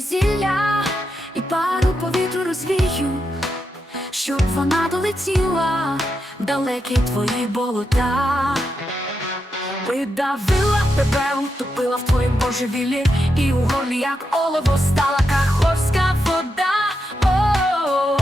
Зілля і пару повітру розвію, щоб вона долетіла далекі твої болота. Придавила тебе, утопила в твоїм божевіллі І у горлі, як олово, стала каховська вода О-о-о.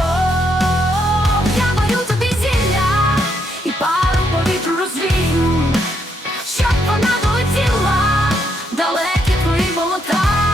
Я варю тобі зілля і пару повітру розвію Щоб вона долетіла далекі твої болота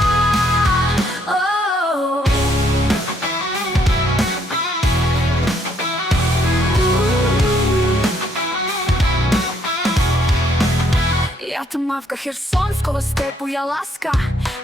То мавка херсонського степу, я ласка,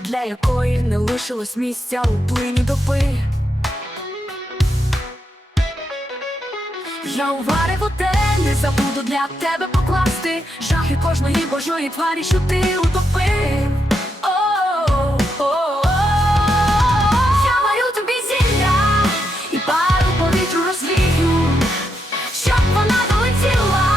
для якої не лишилось місця у плині доби. Я уварив варево те не забуду для тебе покласти Жахи кожної божої тварі, що ти утопив.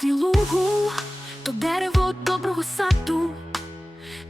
То лугу, то дерево доброго саду,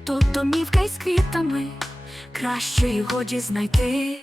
то домівка із квітами, краще годі знайти.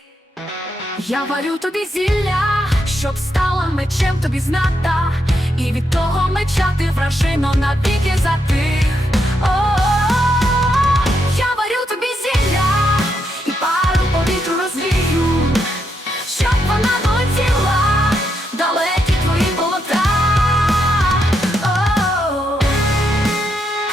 Я варю тобі зілля, щоб стала мечем тобі зната, і від того меча ти вражино навіки затих. О,